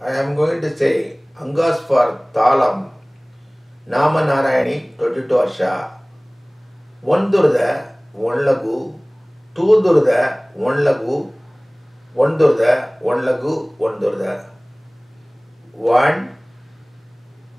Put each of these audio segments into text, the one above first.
I am going to say Angas for Talam. Naama Narayani 22 Asha. One Durda, one laghu, two Durda, one laghu, one Durda, one laghu, one Durda. One,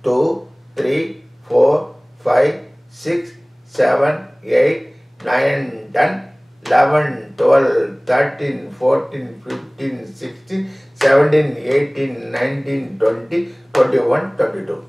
two, three, four, five, six, seven, eight, nine, ten, eleven, twelve, thirteen, fourteen, fifteen, sixteen, seventeen, eighteen, nineteen, twenty, twenty-one, twenty-two.